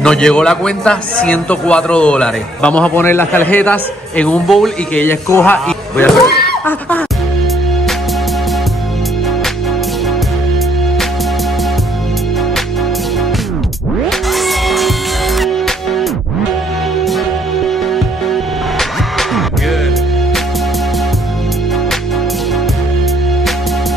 Nos llegó la cuenta 104 dólares. Vamos a poner las tarjetas en un bowl y que ella escoja y... Voy a hacer-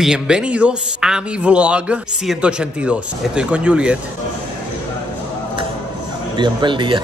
Bienvenidos a mi vlog 182. Estoy con Juliet. Bien perdida.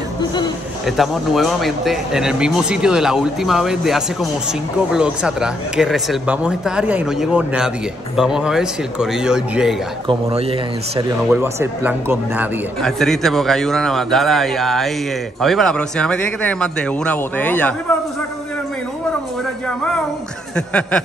Estamos nuevamente en el mismo sitio de la última vez de hace como cinco vlogs atrás que reservamos esta área y no llegó nadie. Vamos a ver si el corillo llega. Como no llegan en serio, no vuelvo a hacer plan con nadie. Es triste porque hay una navatala y hay... Eh. A mí para la próxima me tiene que tener más de una botella. Sí, pero tú sabes que tú tienes mi número,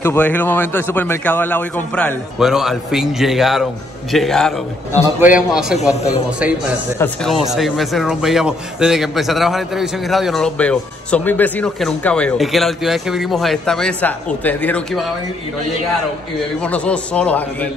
Tú puedes ir un momento al supermercado al lado y comprar. Bueno, al fin llegaron. Llegaron. No nos veíamos hace cuánto, como seis meses. Hace como seis meses no nos veíamos. Desde que empecé a trabajar en televisión y radio no los veo. Son mis vecinos que nunca veo. Es que la última vez que vinimos a esta mesa, ustedes dijeron que iban a venir y no llegaron. Y vivimos nosotros solos aquí.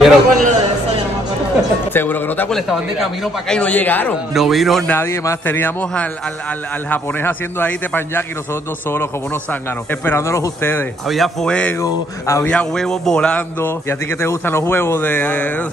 Seguro que no te acuerdas, estaban de camino para acá y no llegaron. No vino nadie más. Teníamos al, al, al, al japonés haciendo ahí teppanyaki y nosotros dos solos como unos zánganos, esperándolos ustedes. Había fuego, había huevos volando. ¿Y a ti que te gustan los huevos de...?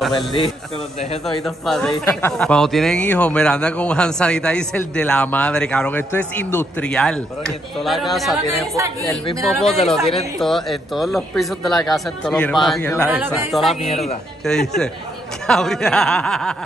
Lo perdí. Te los dejé toditos para ti. Cuando tienen hijos, mira, anda con un hand sanitizer de la madre, cabrón. Esto es industrial. Pero en toda la Pero mira casa que tiene dice aquí, el mismo mira lo que bote, lo dice tienen aquí. todo- en todos los pisos de la casa, en todos los baños, mierda Mira lo que en toda la aquí. mierda. ¿Qué dice?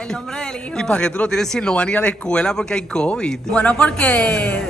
El nombre del hijo. ¿Y para qué tú lo tienes si no van a ir a la escuela porque hay COVID? Bueno, porque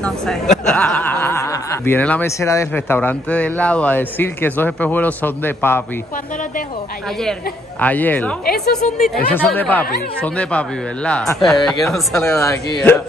no sé. Viene la mesera del restaurante del lado a decir que esos espejuelos son de papi. ¿Cuándo los dejo? Ayer. Ayer. Esos son de Esos son de papi, son de papi, ¿verdad? Bebé que no sale de aquí, ¿eh?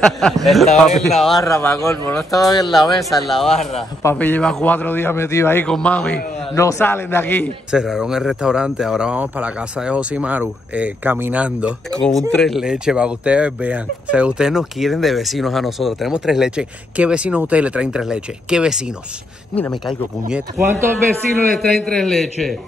Estaba en la barra, para colmo. No estaba en la mesa, en la barra. Papi lleva cuatro días metido ahí con mami. No salen de aquí. Cerraron el restaurante. Ahora vamos para la casa de Josimaru eh, caminando con un tres leches para que ustedes vean. O sea, ustedes nos quieren de vecinos a nosotros. Tenemos tres leches. ¿Qué vecinos ustedes le traen tres leches? ¿Qué vecinos? Mira, me caigo, puñeta. ¿Cuántos vecinos le traen tres leches?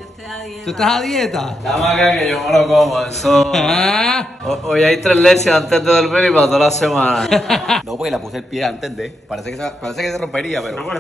¿Tú estás a dieta? Dame acá que yo me lo como, eso. ¿Ah? Ho- Hoy hay tres leches antes de dormir y para toda la semana. No, porque la puse el pie antes de. Parece que se, parece que se rompería, pero. Vení,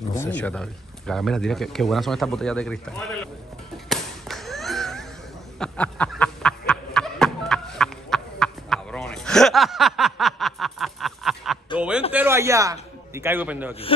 no sé, chata. Mira, dile que, buenas son estas botellas de cristal. Lo veo entero allá. Y caigo pendejo aquí.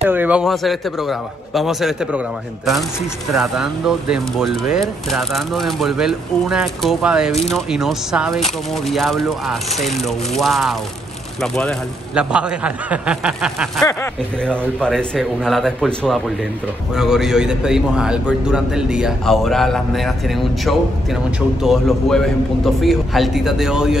Ok, vamos a hacer este programa. Vamos a hacer este programa, gente. Francis tratando de envolver, tratando de envolver una copa de vino y no sabe cómo diablo hacerlo. ¡Wow! Las voy a dejar. Las va a dejar. este elevador parece una lata soda por dentro. Bueno, Corillo, hoy despedimos a Albert durante el día. Ahora las nenas tienen un show. Tienen un show todos los jueves en punto fijo. Altitas de odio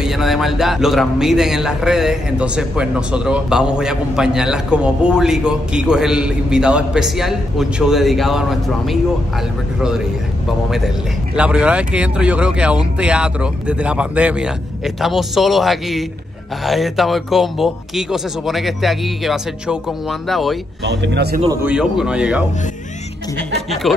y llena de maldad. Lo transmiten en las redes. Entonces, pues nosotros vamos hoy a acompañarlas como público. Kiko es el invitado especial. Un show dedicado a nuestro amigo Albert Rodríguez. Vamos a meterle. La primera vez que entro, yo creo que a un teatro desde la pandemia. Estamos solos aquí. Ahí estamos el combo. Kiko se supone que esté aquí, que va a hacer show con Wanda hoy. Vamos a terminar haciéndolo tú y yo porque no ha llegado. Kiko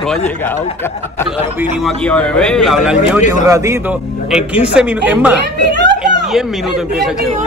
no ha llegado. Ahora vinimos aquí a beber, a hablar ñoño un ratito. En 15 minutos, es más, en 10 minutos empieza el show.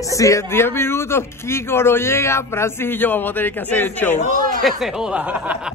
Si en 10 minutos Kiko no llega, Francis y yo vamos a tener que hacer el show. Que se joda.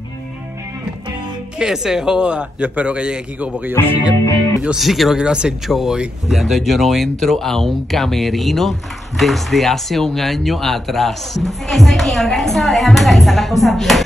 Que se joda. Yo espero que llegue Kiko porque yo sí que, yo sí que no quiero hacer show hoy. Ya entonces yo no entro a un camerino desde hace un año atrás. que soy bien organizada, déjame organizar las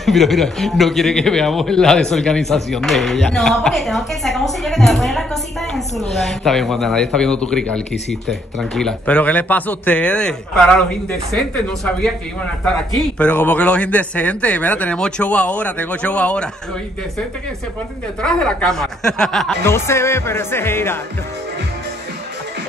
Mira, mira, no quiere que veamos la desorganización de ella. No, porque tengo que ser como soy yo, que tengo que poner las cositas en su lugar. Está bien, Wanda, nadie está viendo tu crical que hiciste. Tranquila. ¿Pero qué les pasa a ustedes? Para los indecentes no sabía que iban a estar aquí. Pero como que los indecentes. Mira, tenemos show ahora, tengo show ahora. Los indecentes que se ponen detrás de la cámara. No se ve, pero ese es Eira.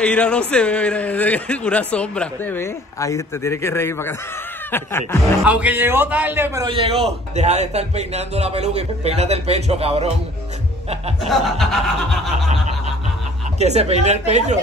Eira no se ve, mira, es una sombra. ¿Te ve? Ahí te tiene que reír para que... Aunque llegó tarde, pero llegó. Deja de estar peinando la peluca y peínate el pecho, cabrón. Que se peina el pecho.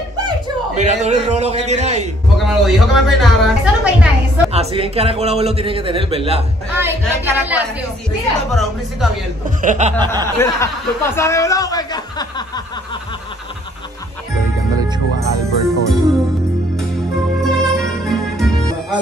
Mira todo el rolo que tiene ahí. Porque me lo dijo que me peinara. Eso no peina eso. Así en Caracol abuelo tiene que tener, ¿verdad? Ay, Mira, qué cara, lacio. sí, sí, pero un principio abierto. Tú pasas de broma,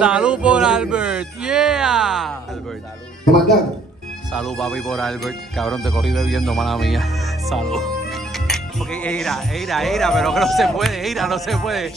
Salud por Albert, yeah. Albert. Salud, papi, por Albert. Cabrón, te corrí bebiendo, mala mía. Salud. Ok, Eira, Eira, Eira, pero que no se puede, Eira, no se puede.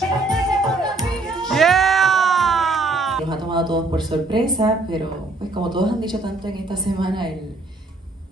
Yeah. Nos ha tomado a todos por sorpresa, pero pues como todos han dicho tanto en esta semana, el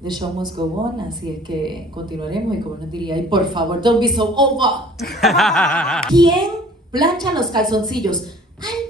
The show must go on, así es que continuaremos y como nos diría, y por favor, don't be so over. ¿Quién plancha los calzoncillos? Albert,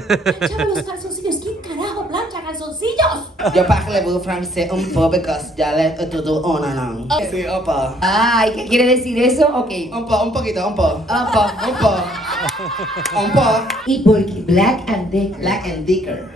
plancha los calzoncillos. ¿Quién carajo plancha calzoncillos? Yo parle francés un poco because ya le todo on and on. Sí, un po. Ay, ¿qué quiere decir eso? Ok. Un po, un poquito, un po. Un po, un po. Un po. Y porque Black and Decker. Black and Dicker.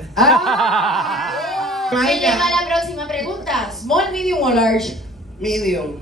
Me lleva a la próxima pregunta. Small, medium o large? Medium.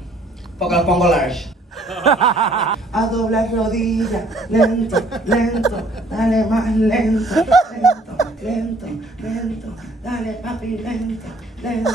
Porque lo pongo large. A doblar rodilla, lento, lento, dale más lento, lento, lento, lento, dale papi, lento, lento,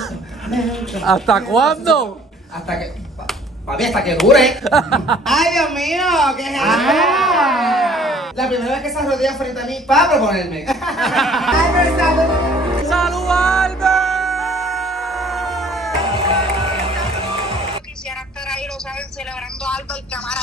lento. ¿Hasta cuándo? Hasta que. pa- Papi, hasta que dure. ¡Ay, Dios mío! ¿Qué es eso? La primera vez que se arrodilla frente a mí para proponerme. ¡Ay,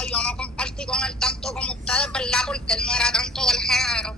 Yo no compartí con él tanto como ustedes, ¿verdad? Porque él no era tanto del género.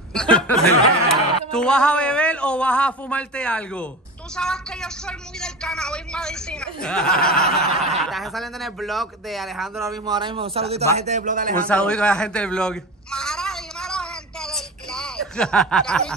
¿Tú vas a beber o vas a fumarte algo? Tú sabes que yo soy muy del cannabis medicina. Estás saliendo en el blog de Alejandro ahora mismo. Ahora mismo un saludito a la gente del blog de Alejandro. Un saludito a la gente del blog. Mara, dímelo, gente del play.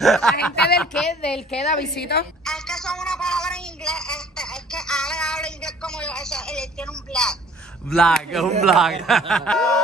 ¿La gente del qué? ¿Del qué, Davidito? Es que son una palabra en inglés. Este, es que Ale habla inglés como yo. Ese, él tiene un black. Black, es un black.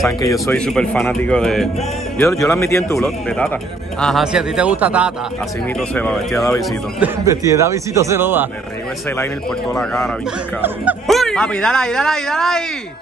Saben que yo soy súper fanático de. Yo, yo la admití en tu blog, de Tata. Ajá, si a ti te gusta Tata. Así mito se va, vestida de Davidito. Vestida de Davidito se lo da. Le riego ese liner por toda la cara, bien cabrón. Papi, dale ahí, dale ahí, dale ahí.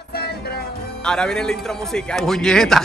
Ahora viene el intro musical. Puñeta.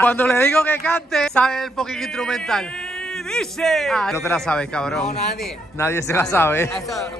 Cuando le digo que cante, sabe el poquito instrumental. Dice. Ah, no te la sabes, No, cabrón. nadie. Nadie se la sabe.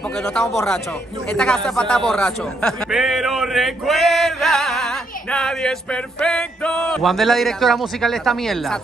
Porque no estamos borrachos. Esta casa es para estar borracho. Pero recuerda, nadie es perfecto. ¿Cuándo es la directora musical de esta mierda?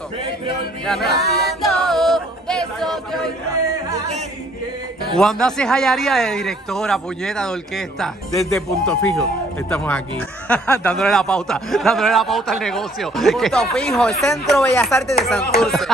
¿Cuándo hace hallaría de directora, puñeta, de orquesta? Desde punto fijo, estamos aquí. dándole la pauta, dándole la pauta al negocio. Punto fijo, el Centro Bellas Artes de Santurce.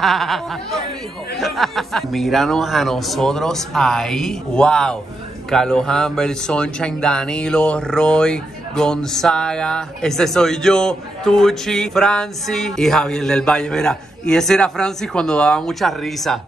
Míranos a nosotros ahí. Wow. Carlos Amber, Sunshine, Danilo, Roy, Gonzaga. Ese soy yo, Tucci, Francis y Javier del Valle. Mira, y ese era Francis cuando daba mucha risa.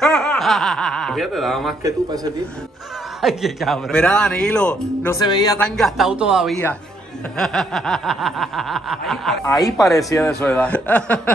Fíjate, daba más que tú para ese tiempo. Ay, qué cabrón. Mira, Danilo, no se veía tan gastado todavía. Ahí parecía de su edad.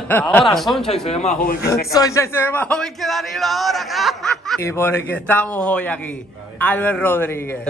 Ahora Soncha y se ve más joven que ese Sunshine se ve más joven que Danilo ahora. y por el que estamos hoy aquí, Albert Rodríguez.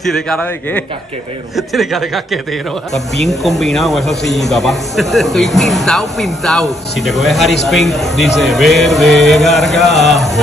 ¿Tiene cara de qué? casquetero. Tiene cara de casquetero. Estás bien combinado esa sillita, papá. Estoy pintado, pintado. Si te coges Harris Pink, dice verde gargajo.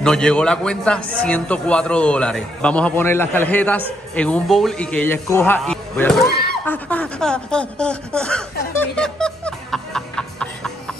Nos llegó la cuenta 104 dólares. Vamos a poner las tarjetas en un bowl y que ella escoja y voy a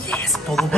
Yes, todo.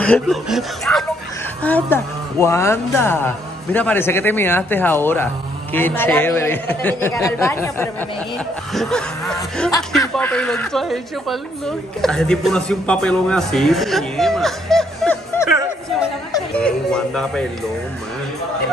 Anda, Wanda. Mira, parece que te measte ahora. Qué chévere. llegar al baño, pero me meé. ¿Qué papelón tú has hecho para el blog? Hace tiempo no hacía un papelón así. Ey, Wanda pelón, man.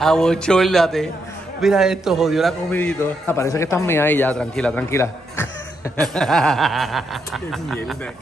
Abochórlate. Mira esto, jodió la comidito. Ah, parece que estás mea ahí ya, tranquila, tranquila.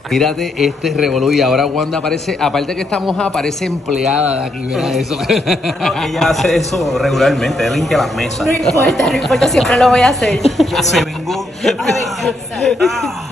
Mírate este revolú y ahora Wanda aparece, aparte que está mojada, aparece empleada de aquí, mira eso. Ella hace eso regularmente, ella limpia las mesas. No importa, no importa, siempre lo voy a hacer. Se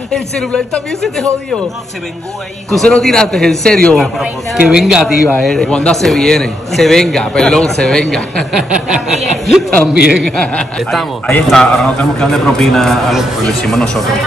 El celular también se te jodió. No, se vengó ahí. Tú se lo tiraste, en serio. Qué vengativa eres. Wanda se viene. Se venga, perdón, se venga. También. También. Estamos. Ahí está, ahora no tenemos que darle propina a los que lo hicimos nosotros.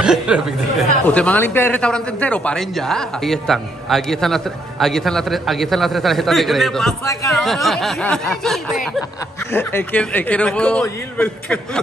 ¿Ustedes van a limpiar el restaurante entero? Paren ya. Ahí están. Aquí están las tres. Aquí están las tres. Aquí están las tres tarjetas de crédito. es que, es que no puedo.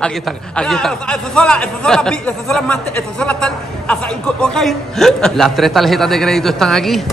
Aquí están. Aquí están. Esas son las, más. Las tres tarjetas de crédito están aquí.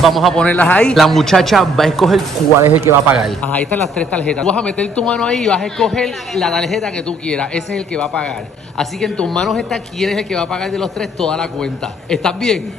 Vamos a ponerlas ahí. La muchacha va a escoger cuál es el que va a pagar. Ajá, ahí están las tres tarjetas. Tú vas a meter tu mano ahí y vas a escoger la tarjeta que tú quieras. Ese es el que va a pagar. Así que en tus manos está quién es el que va a pagar de los tres toda la cuenta. ¿Estás bien?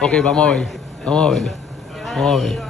Ok, vamos a ver. Vamos a ver. Vamos a ver.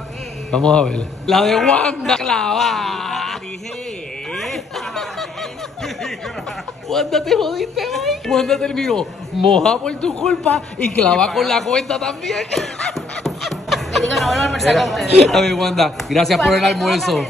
Vamos a ver. La de Wanda clavada. Wanda te jodiste, Mike. Wanda terminó moja por tu culpa y clava con la cuenta también. Le digo, no vuelvo a almorzar con ustedes. A ver, Wanda, gracias por el almuerzo.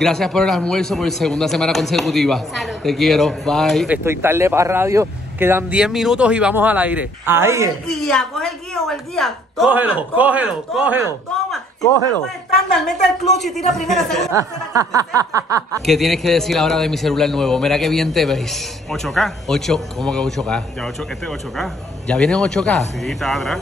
Gracias por el almuerzo por segunda semana consecutiva. Salud. Te quiero. Bye. Estoy tarde para radio. Quedan 10 minutos y vamos al aire. Ahí Coge es. el guía, coge el guía o el guía. Cógelo, cógelo, toma, cógelo. Toma, Si Cógelo. tú estándar, mete el clutch y tira primera, segunda, tercera, ¿Qué tienes que decir ahora de mi celular nuevo? Mira qué bien te ves. 8K. 8, ¿cómo que 8K? Ya 8, este es 8K. ¿Ya vienen 8K? Sí, está atrás.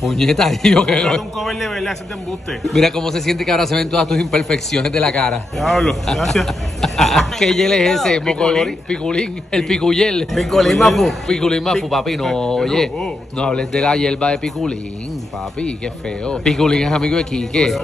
Puñeta, yo que Trata un cover de verdad, ese te embuste. Mira cómo se siente que ahora se ven todas tus imperfecciones de la cara. Diablo, gracias. ¿Qué gel es ese? Piculín. El picuyel. Picolín Mapu. Piculín mafu, papi. No, oye. No hables de la hierba de piculín, papi. Qué feo. Piculín es amigo de Quique.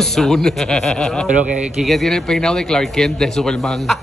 Soon. Pero que Quique tiene el peinado de Clark Kent de Superman.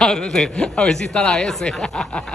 a, ver, a ver si está la S.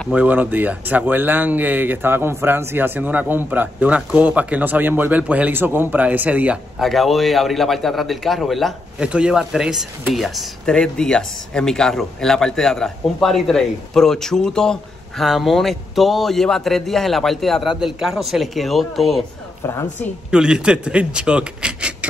Muy buenos días. ¿Se acuerdan eh, que estaba con Francis haciendo una compra de unas copas que él no sabía envolver? Pues él hizo compra ese día. Acabo de abrir la parte de atrás del carro, ¿verdad? Esto lleva tres días. Tres días en mi carro, en la parte de atrás. Un party tray, prosciutto, jamones, todo lleva tres días en la parte de atrás del carro. Se les quedó todo. Francis. Julieta está en shock.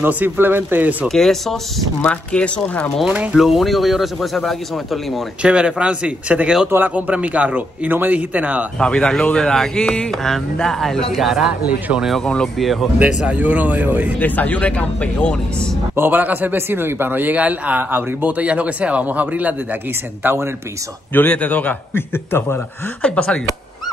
No simplemente eso. Quesos, más quesos, jamones. Lo único que yo creo que se puede salvar aquí son estos limones. Chévere, Francis. Se te quedó toda la compra en mi carro y no me dijiste nada. Papi, load de aquí. Anda al cara lechoneo con los viejos. Desayuno de hoy. Desayuno de campeones. Vamos para la casa del vecino y para no llegar a abrir botellas, lo que sea, vamos a abrirlas desde aquí, sentado en el piso. Julieta, te toca. Está para. Ay, va a salir.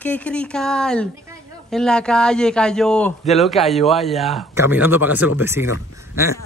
¡Qué crical! En la calle cayó. Ya lo cayó allá. Caminando para casa de los vecinos.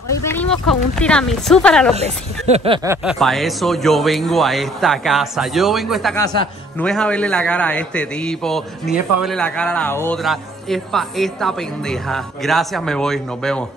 Hoy venimos con un tiramisú para los vecinos. Para eso yo vengo a esta casa. Yo vengo a esta casa no es a verle la cara a este tipo, ni es para verle la cara a la otra. Es para esta pendeja. Gracias, me voy. Nos vemos.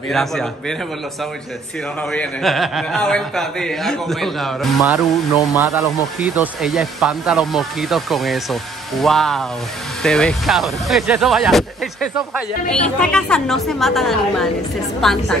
Gracias. Viene por los sándwiches, si no, no viene. Da vuelta a ti, a comer. No, cabrón. Maru no mata a los mosquitos, ella espanta a los mosquitos con eso. ¡Wow! Te ves cabrón. Echa eso para allá. Echa eso para allá. En esta casa no se matan animales, se espantan.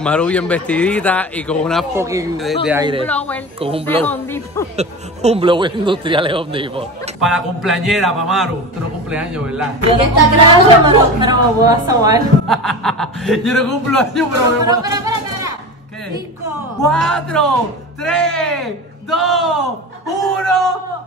Maru bien vestidita y con una fucking de, de aire. blower Con un blower. Un blower industrial de Home Depot. Para cumpleañera, para Maru. No cumpleaños, ¿verdad? Está claro, pero, pero me puedo asobar. Yo no cumplo años, pero me Espera, espera, espera. ¿Qué? Cinco. ¡Cuatro! ¡Tres! ¡Dos! ¡Uno!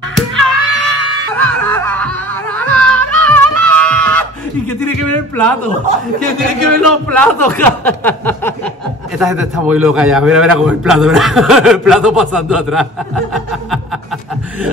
¿Y qué tiene que ver el plato? ¿Qué tiene que ver los platos? Esta gente está muy loca ya. Mira, mira con el plato, mira. El plato pasando atrás.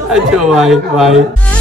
Ay, bye, bye.